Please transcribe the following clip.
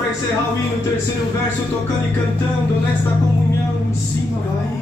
para encerrar o hino, terceiro verso, tocando e cantando nesta comunhão em cima, vai.